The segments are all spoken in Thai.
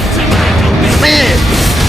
ตนี่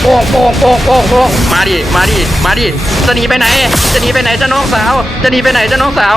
โป่งโป่งโป่งโป่งโป่งมาดิ มาดิ มาดิ จะหนีไปไหน จะหนีไปไหนเจ้าน้องสาว จะหนีไปไหนเจ้าน้องสาว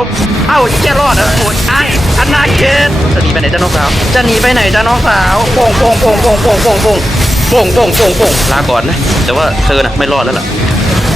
เอ้าแค่รอดเหรอโอ้ยไอ้อันนาเกตจะหนีไปไหนเจ้าน้องสาว จะหนีไปไหนเจ้าน้องสาวโป่งโป่งโป่งโป่งโป่งโป่งโป่งโป่งโป่งโป่งโป่งลาก่อนนะ แต่ว่าเธอน่ะไม่รอดแล้วล่ะ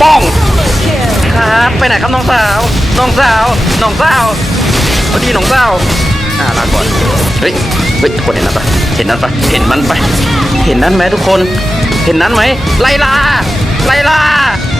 ป้องครับไปไหนครับน้องสาว น้องสาว น้องสาวสวัสดีน้องสาว อ่าลาก่อน เฮ้ย เฮ้ยคนเห็นนั้นปะเห็นนั้นปะเห็นมันปะ เห็นนั้นไหมทุกคน เห็นนั้นไหมไลลาไลลา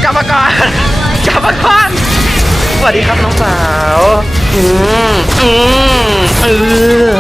กลับมาก่อนกลับมาก่อนสวัสดีครับน้องสาว อืมอืมเออ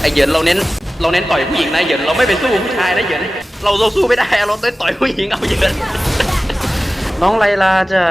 ไอเหยินเราเน้น เราเน้นต่อยผู้หญิงนะเหยินเราไม่ไปสู้ผู้ชายนะเหยินเราเราสู้ไม่ได้เราต้องต่อยผู้หญิงเอาเหยินน้องไลลาจ๋า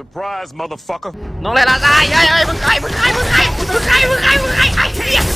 Surprise, motherfucker. น้องไลลาตายไอ้ไอ้มึงใครมึงใครมึงใครมึงใครมึงใครมึงใครไอ้เหี้ยม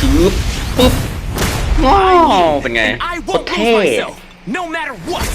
าปึ๊บปึ๊บว้าวเป็นไง I โคตร won't เท่ lose myself, no matter what.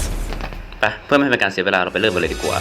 ไปเพื่อไม่ให้เป็นการเสียเวลาเราไปเริ่มกันเลยดีกว่า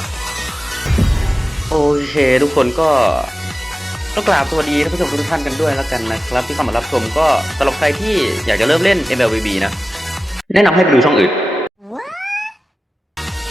โอเค ทุกคนก็ต้องกราบสวัสดีท่านผู้ชมทุกท่านกันด้วยแล้วกันนะครับ ที่เข้ามารับชมก็สำหรับใครที่อยากจะเริ่มเล่น MLBB นะ แนะนำให้ไปดูช่องอื่น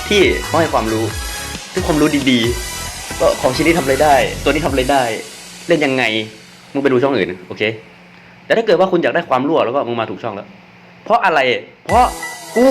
ที่เขาให้ความรู้ซึ่งความรู้ดีๆ ก็ของชิ้นนี้ทำอะไรได้ ตัวนี้ทำอะไรได้ เล่นยังไงมึงไปดูช่องอื่น โอเค แต่ถ้าเกิดว่าคุณอยากได้ความรู้แล้วก็มึงมาถูกช่องแล้ว เพราะอะไร เพราะกู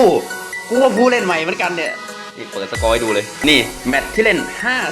กูว่าผู้เล่นใหม่เหมือนกันเนี่ยนี่เปิดสกอร์ให้ดูเลย นี่แมตช์ที่เล่น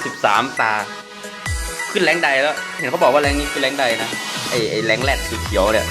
53 ตา ขึ้นแรงใดแล้ว เห็นเขาบอกว่าแรงนี้คือแรงใดนะไอไอแรงแรดคือเขียวเนี่ย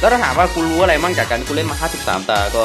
แล้วถ้าถามว่ากูรู้อะไรมั่งจากการกูเล่นมา 53 ตาก็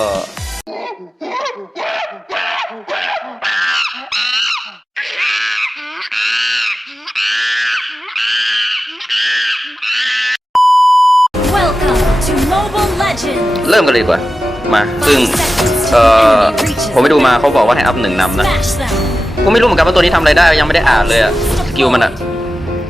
เริ่มกันเลยดีกว่า มาซึ่งเอ่อผมไปดูมาเขาบอกว่าให้อัพหนึ่งนำนะ Smash them! กูไม่รู้เหมือนกันว่าตัวนี้ทำอะไรได้ยังไม่ได้อ่านเลยอะสกิลมันอะ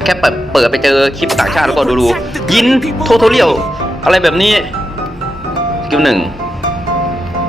แค่เปิดเปิดไปเจอคลิปต่างชาติแล้วก็ดูดูยินโทโทเรียวอะไรแบบนี้สกิลหนึ่ง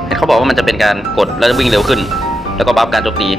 เห็นเขาบอกว่ามันจะเป็นการกดแล้วจะวิ่งเร็วขึ้น แล้วก็บัฟการโจมตี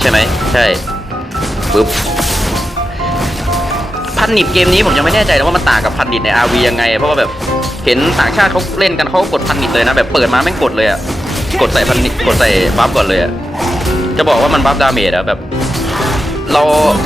ใช่ไหมใช่ปึ๊บพันนิดเกมนี้ผมยังไม่แน่ใจนะว่ามันต่างกับพันนิดใน RV ยังไง เพราะว่าแบบ เห็นต่างชาติเขาเล่นกันเขาก็กดพันนิดเลยนะแบบเปิดมาแม่งกดเลยอะกดใส่พันนิดกดใส่บัฟก่อนเลยอะจะบอกว่ามันบัฟดาเมจอะแบบ เรา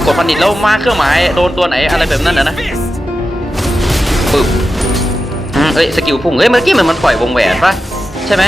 กดพันนิดแล้วมาเครื่องหมายโดนตัวไหนอะไรแบบนั้นนะนะ Fist. ปึ๊บอืมเอ้ยสกิลพุ่งเอ้ยเมื่อกี้เหมือนมันปล่อยวงแหวนปะใช่ไหม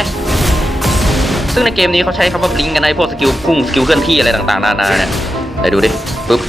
ซึ่งในเกมนี้เขาใช้คำว่าบลิงกันในพวกสกิลพุ่งสกิลเคลื่อนที่อะไรต่างๆนานาเนี่ยไหนดูดิปึ๊บ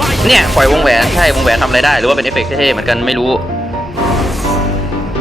My เนี่ยปล่อยวงแหวนใช่วงแหวนทำอะไรได้ หรือว่าเป็นเอฟเฟกต์เท่ๆเหมือนกันไม่รู้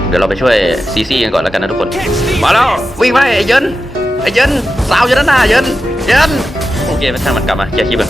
เดี๋ยวเราไปช่วยซีซี่กันก่อนแล้วกันนะทุกคน มาแล้ววิ่งไปไอ้เยินไอ้เยินสาวอยู่ด้านหน้าเยินเยินโอเคไม่ช่างมันกลับมาเคลียร์คลิปกัน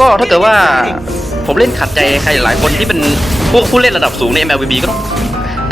ก็ถ้าเกิดว่าผมเล่นขัดใจใครหลายคนที่เป็นพวกผู้เล่นระดับสูงใน MLBB ก็ต้อง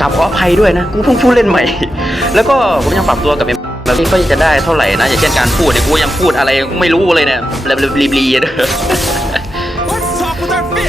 กราบขออภัยด้วยนะ กูเพิ่งผู้เล่นใหม่ แล้วก็ผมยังปรับตัวกับ MLBB ก็จะได้เท่าไหร่นะอย่างเช่นการพูดเนี่ยกูยังพูดอะไรไม่รู้เลยเนี่ยแบบรีบๆเด้อ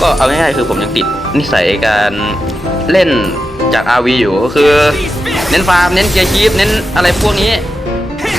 ก็เอาง่ายๆคือผมยังติดนิสัยการเล่นจาก RV อยู่ก็คือ เน้นฟาร์มเน้นเกียร์คีฟเน้นอะไรพวกนี้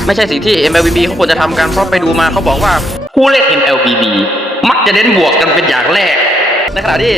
ไม่ใช่สิ่งที่ MLBB เขาควรจะทำกันเพราะไปดูมาเขาบอกว่าผู้เล่น MLBB มักจะเน้นบวกกันเป็นอย่างแรกในขณะที่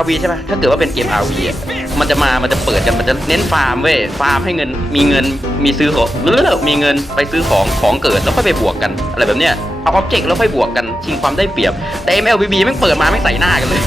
RV ใช่ไหมถ้าเกิดว่าเป็นเกม RV อะ มันจะมา มันจะเปิดกัน มันจะเน้นฟาร์มเว้ย ฟาร์มให้เงิน มีเงิน มีซื้อของหรือมีเงินไปซื้อของ ของเกิดแล้วค่อยไปบวกกัน อะไรแบบเนี้ย เอาอ็อบเจกต์แล้วค่อยบวกกัน ชิงความได้เปรียบ แต่ MLBB แม่งเปิดมาแม่งใส่หน้ากันเลย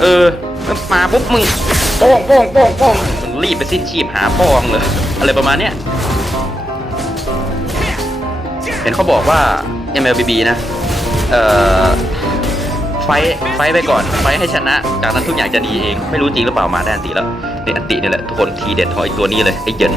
เออ มาปุ๊บมึงโป้งโป้งโป้งโป้งมึงรีบไปสิ้นชีพหาป้องเลย อะไรประมาณเนี้ย เห็นเขาบอกว่า MLBB นะ เอ่อ ไฟไฟไปก่อน ไฟให้ชนะ จากนั้นทุกอย่างจะดีเอง ไม่รู้จริงหรือเปล่ามาได้อันติแล้วนี่อันตินี่แหละทุกคนทีเด็ดของไอตัวนี้เลยไอ้เยิน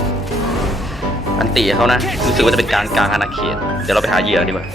อันติเขานะรู้สึกว่าจะเป็นการกลางอาณาเขตเดี๋ยวเราไปหาเหยื่อดีกว่า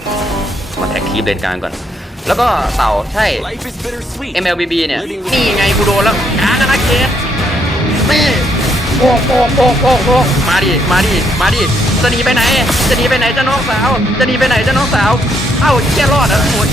มาแท็กทีมเลนกลางก่อนแล้วก็เต่าใช่ MLBB เนี่ยนี่ไงกูโดนแล้วกลางอาณาเขตนี่โป่งโป่งโป่งโป่งโป่งมาดิมาดิมาดิจะหนีไปไหน จะหนีไปไหนจ้าน้องสาว จะหนีไปไหนจ้าน้องสาว เอ้าแค่รอดเหรอะโอ้ย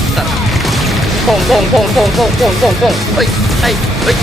โป่งโป่งโป่งโป่งโป่งโป่งโป่งโป่งเฮ้ยเฮ้ยเฮ้ย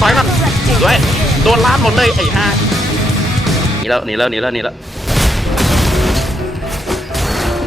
ถอยมันสวยโดนล้ามหมดเลยไอ้ห่าหนีแล้วหนีแล้วหนีแล้วหนีแล้ว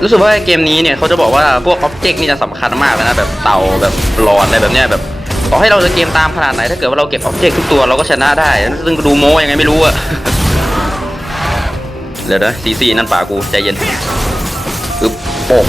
รู้สึกว่าเกมนี้เนี่ยเขาจะบอกว่าพวกอ็อบเจกต์นี่จะสำคัญมากเลยนะแบบเต่าแบบหลอดอะไรแบบเนี้ยแบบต่อให้เราจะเกมตามขนาดไหนถ้าเกิดว่าเราเก็บอ็อบเจกต์ทุกตัวเราก็ชนะได้ซึ่งดูโม้ยังไงไม่รู้อะเดี๋ยวนะซีซีนั่นป่ากูใจเย็นอึ๊บโป่ง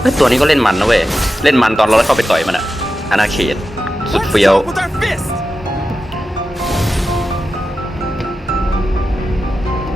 เฮ้ยตัวนี้ก็เล่นมันนะเว้ย เล่นมันตอนเราเข้าไปต่อยมันอะอาณาเขต สุดเฟี้ยว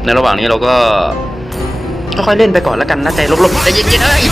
ในระหว่างนี้เราก็ค่อยๆเล่นไปก่อนแล้วกันนะใจลบๆใจเย็นๆเอ้ย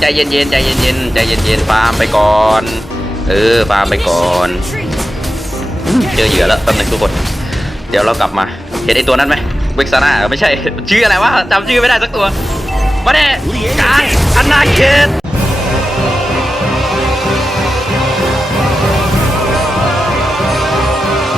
ใจเย็นๆใจเย็นๆใจเย็นๆฟาร์มไปก่อน เออฟาร์มไปก่อนอืมเจอเหยื่อแล้วแป๊บนึงทุกคน เดี๋ยวเรากลับมา เห็นไอตัวนั้นไหมเวกซาน่าไม่ใช่ ชื่ออะไรวะจำชื่อไม่ได้สักตัว มาเน่กลางอันนาเขต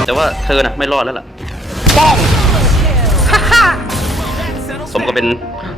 แต่ว่าเธอน่ะไม่รอดแล้วล่ะป้องสมกับเป็น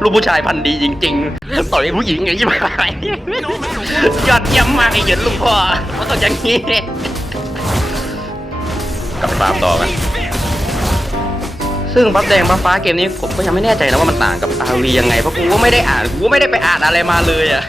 ลูกผู้ชายพันธุ์ดีจริงๆ ต่อยผู้หญิงอย่างนี้มายอดเยี่ยมมากไอ้เหยินลูกพ่อว่าต้องอย่างนี้กลับไปฟาร์มต่อกัน ซึ่งบัฟแดงบัฟฟ้าเกมนี้ผมก็ยังไม่แน่ใจนะว่ามันต่างกับ RV ยังไงเพราะกูก็ไม่ได้อ่านกูก็ไม่ได้ไปอ่านอะไรมาเลยอะ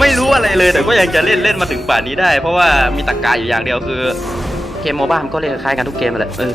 ไม่รู้อะไรเลยแต่ก็ยังจะเล่นเล่นมาถึงป่านนี้ได้ เพราะว่ามีตรกกาอยู่อย่างเดียวคือ เกมโมบ้ามันก็เล่นคล้ายกันทุกเกมแหละเออ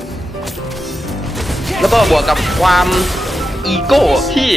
แล้วก็บวกกับความอีโก้ที่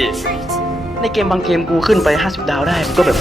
ในเกมบางเกมกูขึ้นไป 50 ดาวได้มันก็แบบ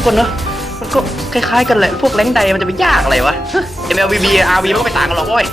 กคนเนอะมันก็คล้ายๆกันแหละพวกแรงใดมันจะไปยากอะไรวะ MLBB RV มันก็ไม่ต่างกันหรอกเว้ย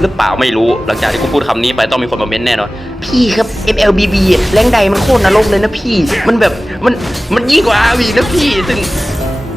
หรือเปล่าไม่รู้หลังจากที่กูพูดคำนี้ไปต้องมีคนมาเม้นแน่นอนพี่ครับ MLBB แรงใดมันโคตรนรกเลยนะพี่ มันแบบมันมันยิ่งกว่า RV นะพี่ ซึ่ง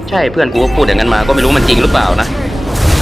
ใช่เพื่อนกูก็พูดอย่างนั้นมาก็ไม่รู้มันจริงหรือเปล่านะ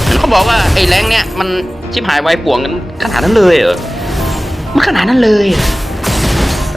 เห็นเขาบอกว่าไอ้แรงเนี่ยมันชิบหายไวป่วงกันขนาดนั้นเลยเหรอมันขนาดนั้นเลย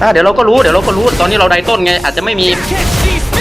อะเดี๋ยวเราก็รู้เดี๋ยวเราก็รู้ตอนนี้เราไดต้นไงอาจจะไม่มี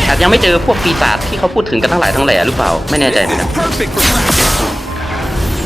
อาจยังไม่เจอพวกปีศาจที่เขาพูดถึงกันทั้งหลายทั้งแหล่หรือเปล่า ไม่แน่ใจเหมือนกัน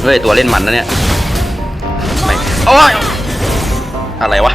เฮ้ยตัวเล่นมันนะเนี่ย โอ้ยอะไรวะ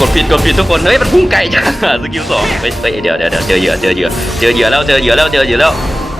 กดผิดกดผิดทุกคน เฮ้ย มันพุ่งไก่จ้าสกิลสองเฮ้ยเฮ้ยเดี๋ยวเดี๋ยวเดี๋ยวเจอเหยื่อเจอเหยื่อเจอเหยื่อแล้วเจอเหยื่อแล้วเจอเหยื่อแล้ว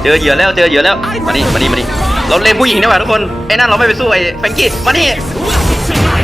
เจอเหยื่อแล้วเจอเหยื่อแล้วมานี่มานี่มานี่เราเล่นผู้หญิงดีกว่าทุกคนไอ้นั่นเราไม่ไปสู้ไอ้แฟรงกี้มานี่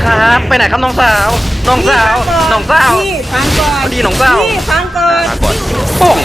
ครับไปไหนครับน้องสาวน้องสาวน้องสาวพี่ฟังก่อนสวัสดีน้องสาวพี่ฟังก่อนมาก่อนป้อง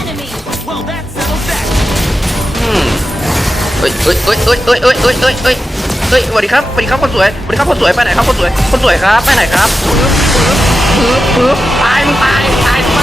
Enemy. Well, that settles that. อืมเอ้ยเอ้ยเอ้ยเอ้ยเอ้ยเอ้ยเอ้ย เอ้ยสวัสดีครับสวัสดีครับคนสวยสวัสดีครับคนสวยไปไหนครับคนสวยคนสวยครับไปไหนครับปึ๊บปึ๊บปึ๊บปึ๊บตายมึงตายตายทำไม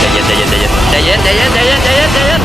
ใจเย็นใจเย็นใจเย็นใจเย็นใจเย็นใจเย็นใจเย็นใจเย็น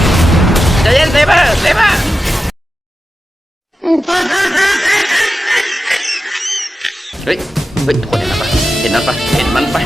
ใจเย็นเซเบอร์เซเบอร์เฮ้ยเฮ้ยทุกคนเห็นนั้นปะเห็นนั้นปะเห็นมันปะ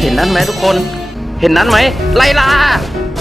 เห็นนั้นไหมทุกคนเห็นนั้นไหมไลลา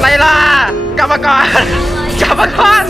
ไลลากลับมาก่อนกลับมาก่อน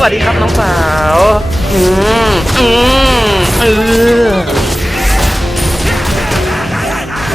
สวัสดีครับน้องสาว อืมอืมเออ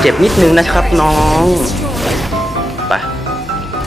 เจ็บนิดนึงนะครับน้องไป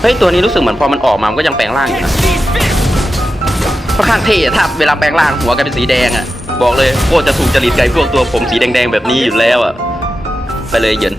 เฮ้ยตัวนี้รู้สึกเหมือนพอมันออกมามันก็ยังแปลงร่างอยู่นะค่อนข้างเท่อะถ้าเวลาแปลงร่างหัวกลายเป็นสีแดงอะบอกเลยโคตรจะถูกจริตไก่พวกตัวผมสีแดงๆแบบนี้อยู่แล้วอะไปเลยเหยิน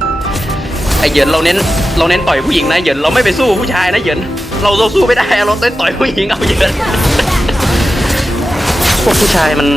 ไอเหยินเราเน้นเราเน้นต่อยผู้หญิงนะเหยินเราไม่ไปสู้ผู้ชายนะเหยินเราเราสู้ไม่ได้เราเน้นต่อยผู้หญิงเอาเหยิน พวกผู้ชายมัน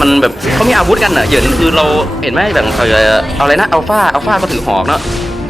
มันแบบเขามีอาวุธกันอะเหยินคือเราเห็นไหมแบบเออเอาอะไรนะอัลฟาอัลฟาก็ถือหอกเนาะ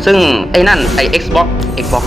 ซึ่งไอ้นั่นไอ้ Xbox Xbox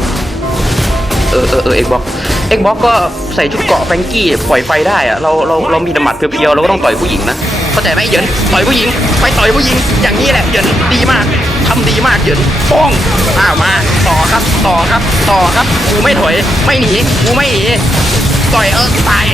เออเออเออเอ็กบ็อกเอ็กบ็อกก็ใส่ชุดเกาะแฟงกี้ปล่อยไฟได้อะเราเราเรามีดมัดเพียวๆเราก็ต้องต่อยผู้หญิงนะเข้าใจไหมเหยินต่อยผู้หญิง ไปต่อยผู้หญิง อย่างนี้แหละเหยินดีมากทำดีมากเหยินป้องอ้าวมาต่อครับต่อครับต่อครับกูไม่ถอยไม่หนีกูไม่หนีต่อยเออตาย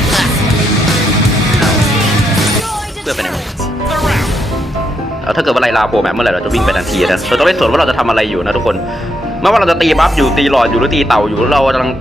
เออ Destroyed a Good banana. turret. They're out. เอาถ้าเกิดว่าไลลาโปรแมปเมื่อไหร่เราจะวิ่งไปทันทีนะเราจะไม่สนว่าเราจะทำอะไรอยู่นะทุกคนไม่ว่าเราจะตีบัฟอยู่ตีหลอดอยู่หรือตีเต่าอยู่เรากำลัง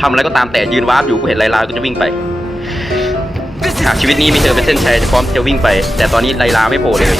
ทำอะไรก็ตามแต่ยืนวาร์ปอยู่กูเห็นไลลาก็จะวิ่งไป This หาก is ชีวิตนี้มีเธอเป็นเส้นชัยจะพร้อมจะวิ่งไป แต่ตอนนี้ไลลาไม่โผล่เลย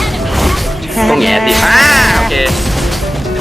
ต้องแง่สิอ่าโอเค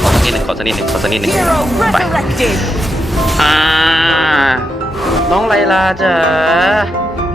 ขอสักนิดหนึ่งขอสักนิดหนึ่งขอสักนิดหนึ่ง Hero ไป resurrected อ่าน้องไลลาจ้ะ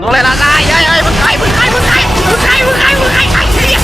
น้องไลลาได้ยัยยัยมึงใครมึงใครมึงใคร มึงใครมึงใครมึงใครไอ้เหี้ย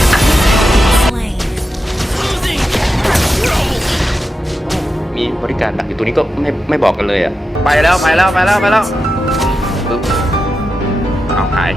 มีบริการดักอยู่ตัวนี้ก็ไม่ไม่บอกกันเลยอะ ไปแล้วไปแล้วไปแล้วไปแล้วปึ๊บเอาหาย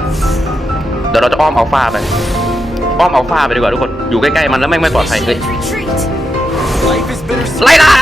เดี๋ยวเราจะอ้อมอัลฟาไป อ้อมอัลฟาไปดีกว่าทุกคน อยู่ใกล้ๆมันแล้วไม่ไม่ปลอดภัยเฮ้ยไล่ล่า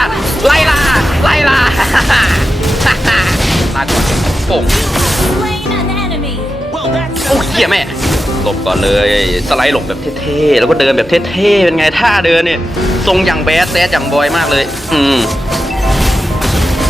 ไล่ล่าไล่ล่าโป่ง Slain an enemy. Well, that โอ้เหี้ยแม่ หลบก่อนเลย สไลด์หลบแบบเท่ๆ แล้วก็เดินแบบเท่ๆ เป็นไงท่าเดินเนี่ยทรงอย่างแบดแซดอย่างบอยมากเลย อืม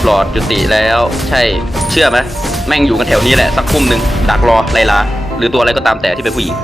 หลอดจุติแล้ว ใช่เชื่อไหมแม่งอยู่กันแถวนี้แหละ สักพุ่มหนึ่งดักรอไลลาหรือตัวอะไรก็ตามแต่ที่เป็นผู้หญิง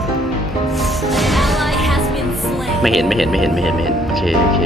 ไม่เห็นไม่เห็นไม่เห็นไม่เห็นไม่เห็นโอเคโอเค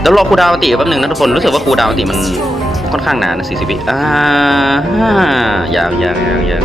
เดี๋ยวรอครูดาวติแป๊บนึงนะทุกคนรู้สึกว่าครูดาวติมันค่อนข้างนานนะ40วิอ่ายาวยาวยาวยาว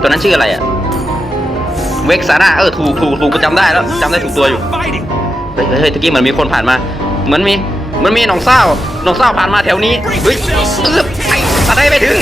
ตัวนั้นชื่ออะไรอะเวกซาน่าเออถูกถูกถูกกูจำได้แล้วจำได้ถูกตัวอยู่เฮ้ยเฮ้ยตะกี้เหมือนมีคนผ่านมา เหมือนมีเหมือนมีหนองเศร้าหนองเศร้าผ่านมาแถวนี้เฮ้ยเออไอ้สัตว์ได้ไม่ถึง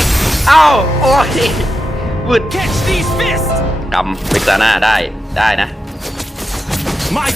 เอ้าโอ้ยวืดกำเวกซาน่าได้ได้นะ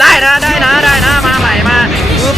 ได้นะได้นะได้นะมาใหม่มาปึ๊บ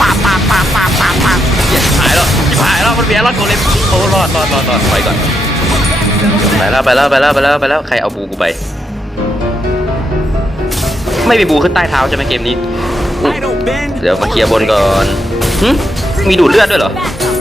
ปับปับปับปับปับปับเหี้ยหายแล้วหายแล้วมันเบียร์รอดโกเลมโอ้รอดรอดรอดรอดไปก่อน ไปแล้วไปแล้วไปแล้วไปแล้วไปแล้วใครเอาบูกูไป ไม่มีบูขึ้นใต้เท้าใช่ไหมเกมนี้อุ๊ย I don't bend. เดี๋ยวมาเคลียร์บนก่อนหึมีดูดเลือดด้วยเหรอ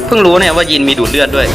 เพิ่งรู้เนี่ยว่ายินมีดูดเลือดด้วย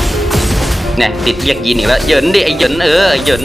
เนี่ยติดเรียกยินอีกแล้วเหยินดิไอเหยินเออไอเหยิน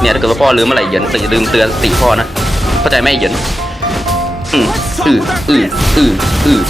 เนี่ยถ้าเกิดว่าพ่อลืมเมื่อไหร่เหยินจะลืมเตือนสติพ่อนะเข้าใจไหมไอ้เหยินอืมอืออืออืออือ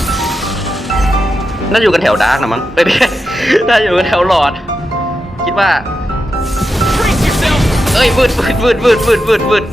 น่าจะอยู่กันแถวดาร์กนะมั้งไม่ไม่น่าจะอยู่กันแถวหลอด คิดว่า Brace yourself. เอ้ยวืดวืดวืดวืดวืดวืดวืด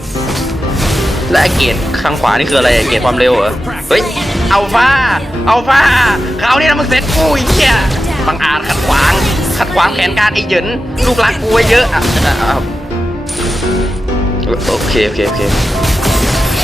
และไอเกตข้างขวานี่คืออะไรไอ้เกตความเร็วเหรอเฮ้ยเอาฟ้าเอาฟ้าคราวนี้นะมึงเสร็จกูไอ้เหี้ยบังอาจขัดขวาง ขัดขวางแผนการไอ้เหยินลูกรักกูไว้เยอะอะอะอะโอเคโอเคโอเค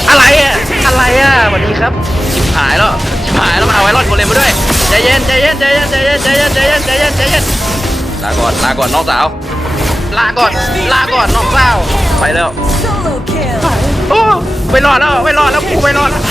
อะไรอะอะไรอะสวัสดีครับชิบหายแล้วชิบหายแล้วมาเอาไว้รอดโกเลมมาด้วยใจเย็นใจเย็นใจเย็นใจเย็นใจเย็นใจเย็นใจเย็นใจเย็น ลาก่อนลาก่อนน้องสาว ลาก่อนลาก่อนน้องสาวไปแล้ว Solo kill. โอ้ไม่รอดแล้วไม่รอดแล้วกูไม่รอดแล้ว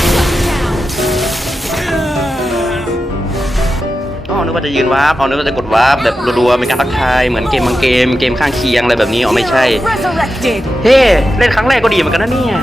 อ๋อนึกว่าจะยืนวาร์ปอ๋อนึกว่าจะกดวาร์ปแบบรัวๆเป็นการทักทายเหมือนเกมบางเกมเกมข้างเคียงอะไรแบบนี้อ๋อไม่ใช่ Resurrected. เฮ้เล่นครั้งแรกก็ดีเหมือนกันนะเนี่ย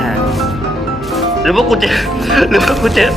หรือว่ากูเจอหรือว่ากูเจอ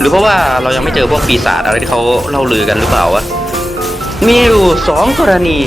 หรือเพราะว่าเรายังไม่เจอพวกปีศาจอะไรที่เขาเล่าลือกันหรือเปล่าวะมีอยู่สองกรณี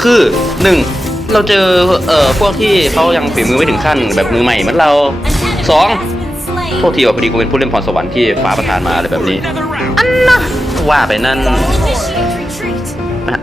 คือหนึ่งเราเจอเอ่อพวกที่เขายังฝีมือไม่ถึงขั้นแบบมือใหม่เหมือนเราสอง has been slain. โทษทีว่าพอดีกูเป็นผู้เล่นพรสวรรค์ที่ฟ้าประทานมาอะไรแบบนี้อันนะว่าไปนั่น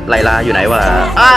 ไลลาอยู่ไหนวะอ้า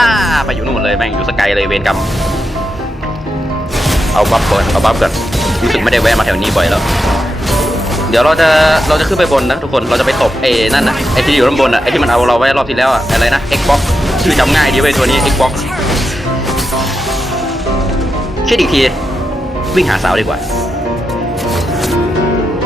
ไปอยู่นู่นเลยแม่งอยู่สกายเลยเวรกรรมเอาบัฟก่อนเอาบัฟก่อนรู้สึกไม่ได้แวะมาแถวนี้บ่อยแล้ว เดี๋ยวเราจะเราจะขึ้นไปบนนะทุกคนเราจะไปตบไอ้นั่นนะไอ้ที่อยู่ด้านบนน่ะไอ้ที่มันเอาเราไว้รอบที่แล้วอะอะไรนะ Xbox ชื่อจำง่ายดีเว้ยตัวนี้ Xbox คิดอีกที วิ่งหาสาวดีกว่า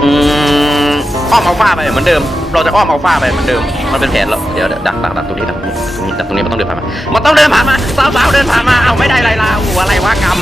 อืมอ้อมเอาฟ้าไปเหมือนเดิม เราจะอ้อมเอาฟ้าไปเหมือนเดิม มันเป็นแผนแล้วเดี๋ยวเดี๋ยวดักดักดักตรงนี้ดักตรงนี้ดักตรงนี้มันต้องเดินผ่านมามันต้องเดินผ่านมาสาวสาวเดินผ่านมาเอาไม่ได้ไรลาโอ้อะไรวะกรรม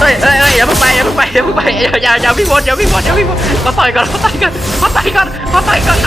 เฮ้ยเฮ้ยเฮ้ยอย่าเพิ่งไปอย่าเพิ่งไปอย่าเพิ่งไปอย่าอย่าอย่าพี่บดอย่าพี่บดอย่าพี่บดมาต่อยก่อนมาต่อยก่อนมาต่อยก่อนมาต่อยก่อน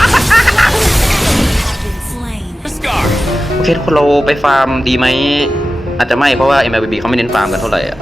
โอเคทุกคนเราไปฟาร์มดีไหมอาจจะไม่เพราะว่า MLB เขาไม่เน้นฟาร์มกันเท่าไหร่อะ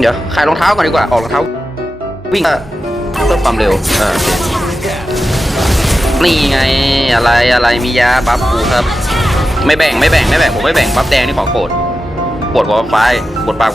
เดี๋ยวขายรองเท้าก่อนดีกว่าออกรองเท้า วิ่งอะเพิ่มความเร็วอ่านี่ไงอะไรอะไรมียาบัฟกูครับ ไม่แบ่งไม่แบ่งไม่แบ่งผมไม่แบ่งบัฟแดงนี่ขอโปรด โปรดกว่าบัฟไฟโปรดปาก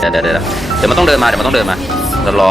เดี๋ยวเดี๋ยวเดี๋ยวเดี๋ยวมันต้องเดินมาเดี๋ยวมันต้องเดินมาเดี๋ยวรอ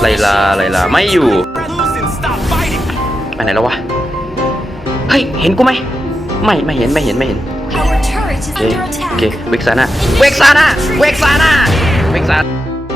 ไลลาไลลาไม่อยู่ Lose and stop fighting. ไปไหนแล้ววะเฮ้ยเห็นกูไหมไม่ไม่เห็นไม่เห็นไม่เห็น Our turret is โอเค under โอเค attack. เวกซาน่าเวกซาน่าเวกซาน่าเวกซา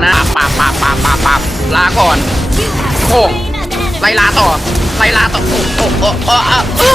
น่าปับปับปับปับปับลาก่อน You have Oh. slain an enemy. ไล่ลาต่อไล่ลาต่อโอ้โอ้โอ้โอ้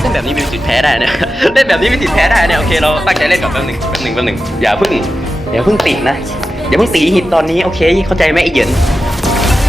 เล่นแบบนี้มีสิทธิ์แพ้ได้เนี่ยเล่นแบบนี้มีสิทธิ์แพ้ได้เนี่ยโอเคเราตั้งใจเล่นก่อนแป๊บหนึ่งแป๊บหนึ่งแป๊บหนึ่งอย่าเพิ่งอย่าเพิ่งติดนะอย่าเพิ่งตีหิตตอนนี้โอเคเข้าใจไหมไอ้เหยิน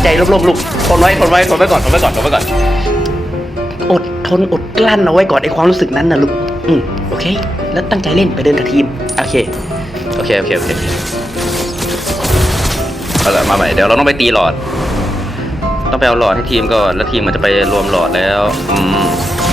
ใจลบๆลุกทนไว้ทนไว้ทนไว้ก่อนทนไว้ก่อนทนไว้ก่อนอดทนอดกลั้นเอาไว้ก่อนไอ้ความรู้สึกนั้นนะลูกอืมโอเค แล้วตั้งใจเล่นไปเดินกับทีมโอเคโอเคโอเคโอเคเอาละมาใหม่เดี๋ยวเราต้องไปตีหลอด ต้องไปเอาหลอดให้ทีมก่อนแล้วทีมมันจะไปรวมหลอดแล้ว อืม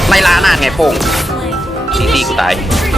ไล่ล่าหน้าไงโป้ง Slain. Easy, Initiate good eye. retreat.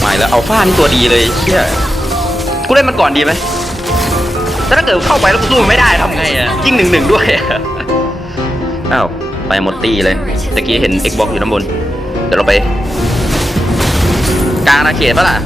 ไม่แล้วเอาฟ้านี่ตัวดีเลยเชี่ยกูเล่นมันก่อนดีไหมแต่ถ้าเกิดเข้าไปแล้วกูสู้มันไม่ได้ทำไงอะยิ่งหนึ่งหนึ่งด้วยอ้าวไปหมดตีเลยตะกี้เห็น Xbox อยู่ด้านบน เดี๋ยวเราไป กลางอาเขตปะล่ะ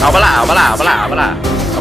เอาปะล่ะเอาปะล่ะเอาปะล่ะเอาปะล่ะ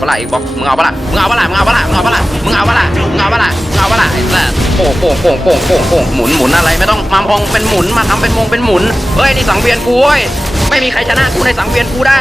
เอาปะล่ะ Xbox มึงเอาปะล่ะมึงเอาปะล่ะมึงเอาปะล่ะมึงเอาปะล่ะมึงเอาปะล่ะมึงเอาปะล่ะมึงเอาปะล่ะไอ้สัสโป่งโป่งโป่งโป่งโป่งโป่งหมุนหมุนอะไรไม่ต้องมามองเป็นหมุนมาทำเป็นมงเป็นหมุนเฮ้ยนี่สังเวียนกูเว้ยไม่มีใครชนะกูในสังเวียนกูได้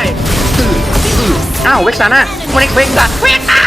อื้ออื้ออ้าวเวกซาน่ามันเอกเวกซาเวกอะ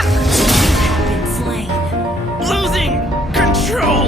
Been slain. Losing control.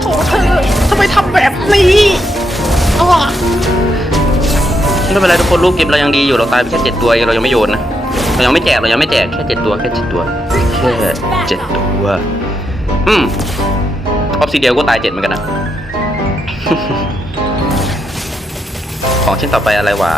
โถเธอทำไมทำแบบนี้อ้อ ไม่เป็นไรทุกคนรูปเกมเรายังดีอยู่เราตายไปแค่เจ็ดตัวเองเรายังไม่โยนนะเรายังไม่แจกเรายังไม่แจกแค่เจ็ดตัวแค่เจ็ดตัวแค่เจ็ดตัวอืมออฟซิเดียก็ตายเจ็ดเหมือนกันนะของชิ้นต่อไปอะไรวะ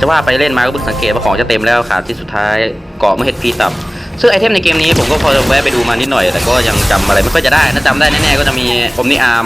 จะว่าไปเล่นมาก็เพิ่งสังเกตว่าของจะเต็มแล้วขาดที่สุดท้ายเกาะเมื่อเห็ดพีตับซึ่งไอเทมในเกมนี้ผมก็พอจะแวะไปดูมานิดหน่อย แต่ก็ยังจำอะไรไม่ค่อยจะได้นะจำได้แน่ๆก็จะมีอมนิอาร์ม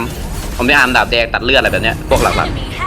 อมนิอาร์มดาบแดงตัดเลือดอะไรแบบเนี้ยพวกหลักๆ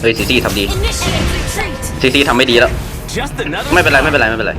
เฮ้ยซีซีทำดี Initiate retreat. ซีซีทำไม่ดีแล้ว Just another. ไม่เป็นไรไม่เป็นไรไม่เป็นไร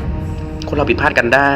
คนเราผิดพลาดกันได้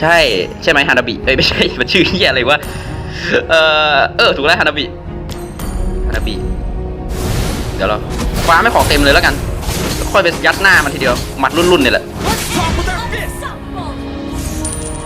ใช่ ใช่ไหมฮานาบิเอ้ยไม่ใช่มันชื่อเฮียอะไรวะเออเออถูกแล้วฮานาบิฮานาบิเดี๋ยวเราคว้าไม่ของเต็มเลยแล้วกันค่อยไปยัดหน้ามันทีเดียวหมัดรุ่นๆเนี่ยแหละ Let's talk with our fists. Unstoppable.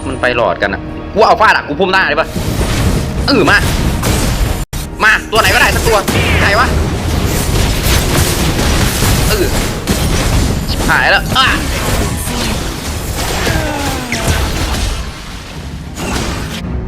มันไปหลอดกันอะกูเอาฟาดอะกูพุ่มหน้าได้ปะเออมา มาตัวไหนก็ได้สักตัวไหนวะเออชิบหายแล้วอะ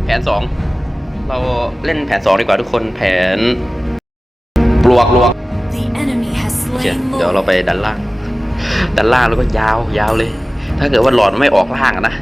แผนสองเราเล่นแผนสองดีกว่าทุกคนแผนปลวกลวก The enemy has โอเค slain เดี๋ยว Lord. เราไปดันล่าง ดันล่างแล้วก็ยาวยาวเลย ถ้าเกิดว่าหลอดมันไม่ออกล่างอะนะ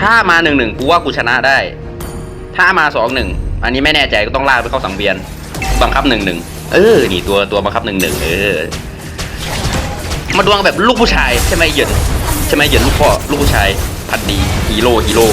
ถ้ามาหนึ่งหนึ่งกูว่ากูชนะได้ ถ้ามาสองหนึ่งอันนี้ไม่แน่ใจก็ต้องลากไปเข้าสังเวียน บังคับหนึ่งหนึ่ง เออ นี่ตัวตัวบังคับหนึ่งหนึ่งเออมาดวงแบบลูกผู้ชายใช่ไหมเหยินใช่ไหมเหยินลูกพ่อลูกผู้ชายพันดีฮีโร่ฮีโร่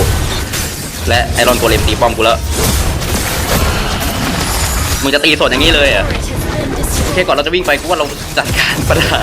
และไอรอนโกเลมตีป้อมกูแล้วมึงจะตีสดอย่างนี้เลยอะโอเคก่อนเราจะวิ่งไปกูว่าเราจัดการปัญหา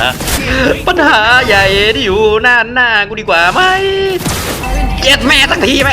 ปัญหาใหญ่ที่อยู่หน้าหน้ากูดีกว่าไหมเกลียดแม่สักทีไหม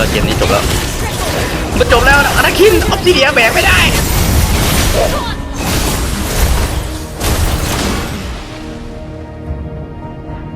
แล้วจบแล้วเกมนี้จบแล้ว มันจบแล้วนะอนาคินออฟซิเดียแบกไม่ได้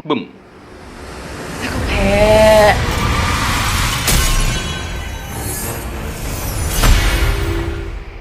บึ้มแพ้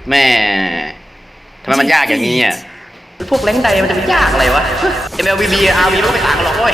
แม่ทำไมมันยากอย่างนี้อะพวกแรงใดมันจะไปยากอะไรวะ MLBB RV มันก็ไม่ต่างกันหรอกเว้ย